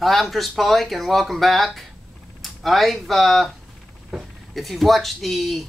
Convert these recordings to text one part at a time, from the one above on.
Hi, I'm Chris Paulick and welcome back. I've, uh, if you've watched the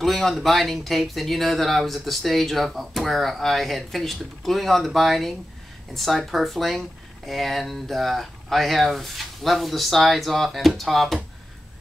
gluing on the binding tapes, then you know that I was at the stage of where I had finished the gluing on the binding inside purfling and uh, I have leveled the sides off and the top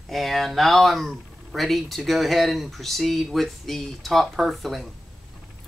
and now I'm ready to go ahead and proceed with the top purfling.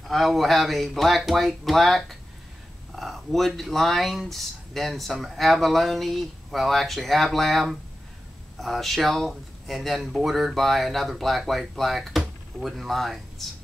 I will have a black, white, black uh, wood lines then some abalone, well actually ablam uh, shell, and then bordered by another black, white, black wooden lines.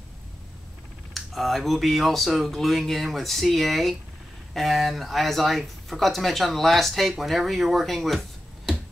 Uh, I will be also gluing in with CA, and as I forgot to mention on the last tape, whenever you're working with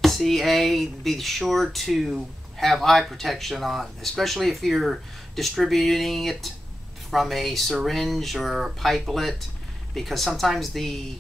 CA, be sure to have eye protection on, especially if you're distributing it from a syringe or a pipelet, because sometimes the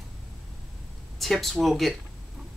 tips will get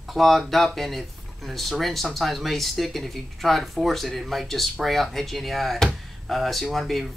clogged up and if and the syringe sometimes may stick and if you try to force it it might just spray out and hit you in the eye. Uh, so you want to be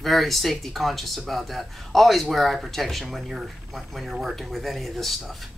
very safety conscious about that. Always wear eye protection when you're when you're working with any of this stuff.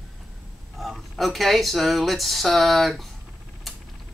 Um, okay so let's uh,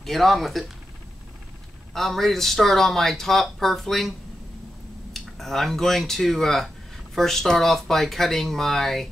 get on with it. I'm ready to start on my top purfling. I'm going to uh, first start off by cutting my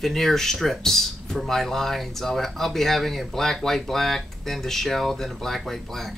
veneer strips for my lines. I'll, I'll be having a black, white, black, then the shell, then a black, white, black.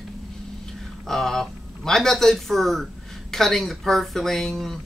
Uh, my method for cutting the purfling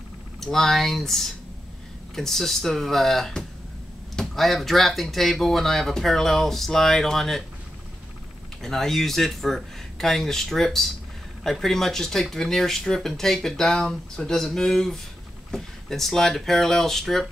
lines consists of uh, I have a drafting table and I have a parallel slide on it and I use it for cutting the strips. I pretty much just take the veneer strip and tape it down so it doesn't move then slide the parallel strip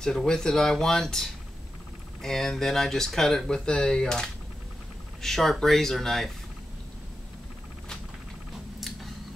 to the width that I want and then I just cut it with a uh, sharp razor knife.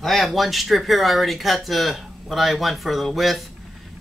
I have one strip here I already cut to what I want for the width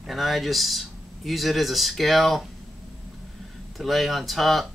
and I just use it as a scale to lay on top.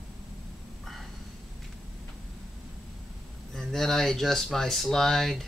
And then I adjust my slide.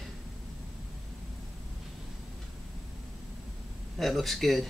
That looks good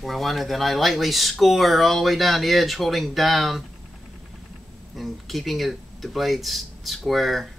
where I wanted. Then I lightly score all the way down the edge, holding down and keeping it the blades square.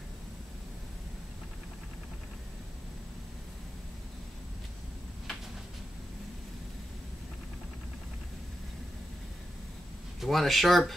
You want a sharp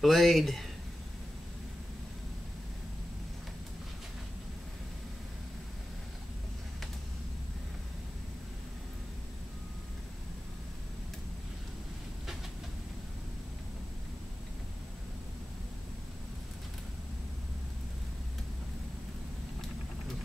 blade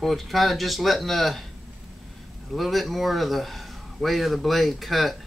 Well, kind of just letting a, a little bit more of the weight of the blade cut.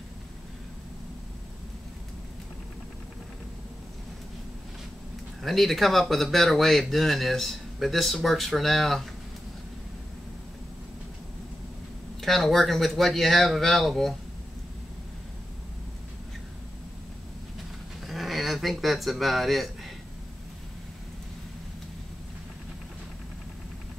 I need to come up with a better way of doing this, but this works for now. Kind of working with what you have available. Alright, I think that's about it.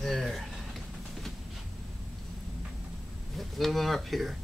There. Little more up here.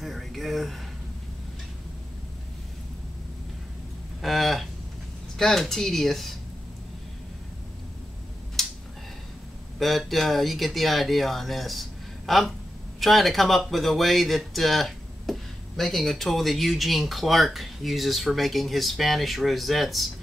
There we go. Uh, it's kind of tedious, but uh, you get the idea on this. I'm trying to come up with a way that uh, making a tool that Eugene Clark uses for making his Spanish rosettes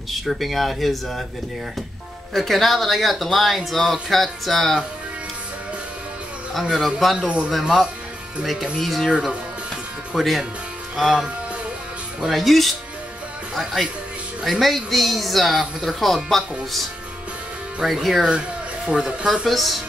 and stripping out his uh, veneer. Okay, now that I got the lines all cut, uh, I'm going to bundle them up to make them easier to, to put in. Um, what I used, I, I, I made these, uh, what they're called buckles, right here for the purpose.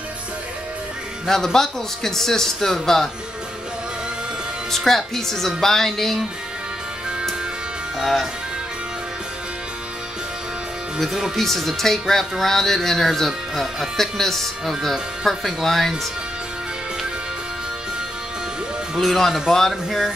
Now the buckles consist of uh, scrap pieces of binding uh, with little pieces of tape wrapped around it and there's a, a, a thickness of the perfect lines glued on the bottom here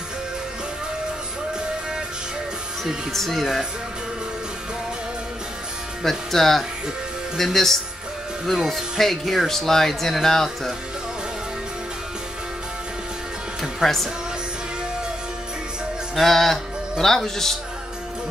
see if you can see that but uh, then this little peg here slides in and out to compress it. Uh, but I was just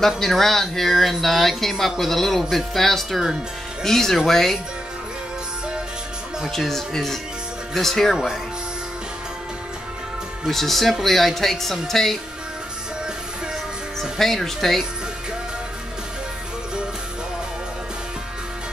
mucking around here and uh, I came up with a little bit faster and easier way which is, is this here way which is simply I take some tape some painter's tape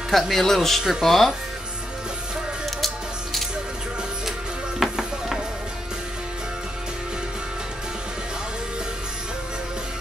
cut me a little strip off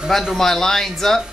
bundle my lines up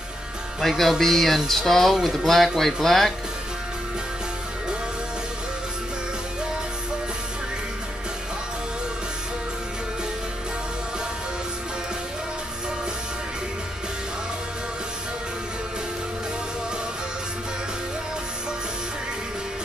like they'll be installed with the black, white, black.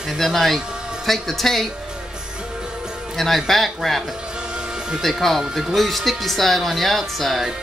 And then I take the tape and I back wrap it, what they call it, the glue sticky side on the outside.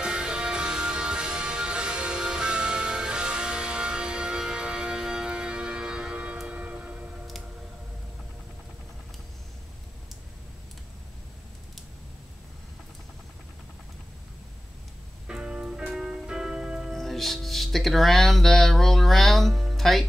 Stick it around, uh, roll it around, tight.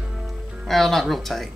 Well, not real tight.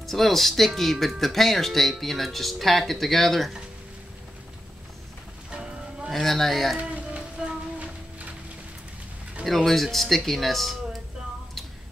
It's a little sticky, but the painter's tape, you know, just tack it together. And then I, uh, it'll lose its stickiness.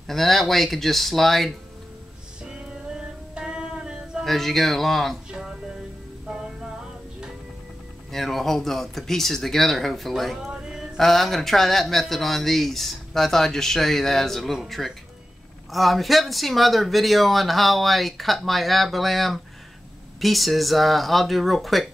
And then that way it can just slide as you go along. And it'll hold the, the pieces together, hopefully. Uh, I'm going to try that method on these. But I thought I'd just show you that as a little trick. Um, if you haven't seen my other video on how I cut my Ablam pieces, uh, I'll do a real quick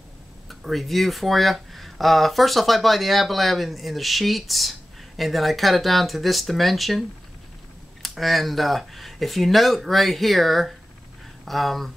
review for you. Uh, first off, I buy the Ablam in, in, the sheets, and then I cut it down to this dimension. And uh, if you note right here, um,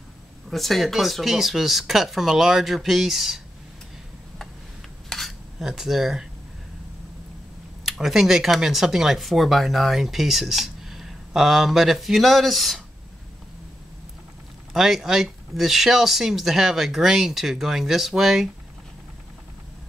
let's say a closer This piece look. was cut from a larger piece. That's there. I think they come in something like 4 by 9 pieces. Um, but if you notice, I, I, the shell seems to have a grain to it going this way.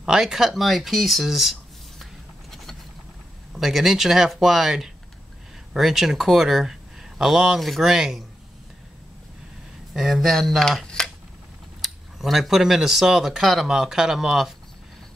I cut my pieces like an inch and a half wide or inch and a quarter along the grain. And then uh, when I put them in the saw to cut them, I'll cut them off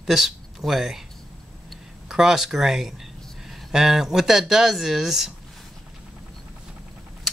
this way, cross grain. And what that does is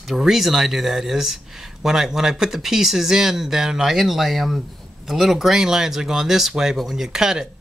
the reason I do that is when I when I put the pieces in, then I inlay them. The little grain lines are going this way, but when you cut it,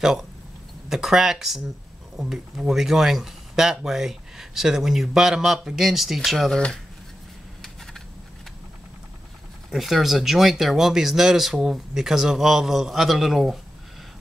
the the cracks will be, will be going that way, so that when you butt them up against each other, if there's a joint there, won't be as noticeable because of all the other little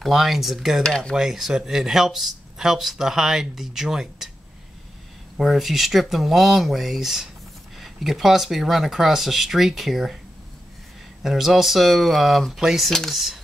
lines that go that way. So it, it helps helps to hide the joint. Where if you strip them long ways, you could possibly run across a streak here. And there's also um, places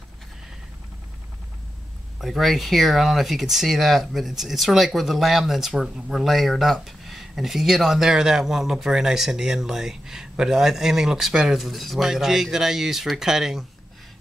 like right here. I don't know if you can see that, but it's it's sort of like where the laminates were were layered up. And if you get on there, that won't look very nice in the inlay. But I, anything looks better the, the way that jig I that I use for cutting.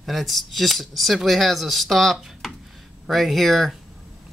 And it's just simply has a stop right here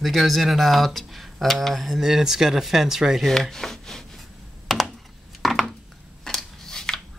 that goes in and out. Uh, and then it's got a fence right here.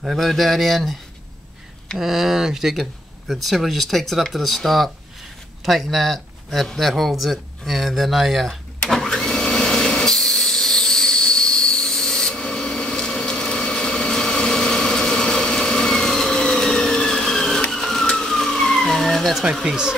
I load that in and if you take it, it simply just takes it up to the stop tighten that that, that holds it and then I uh, and that's my piece.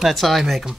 That's how I make them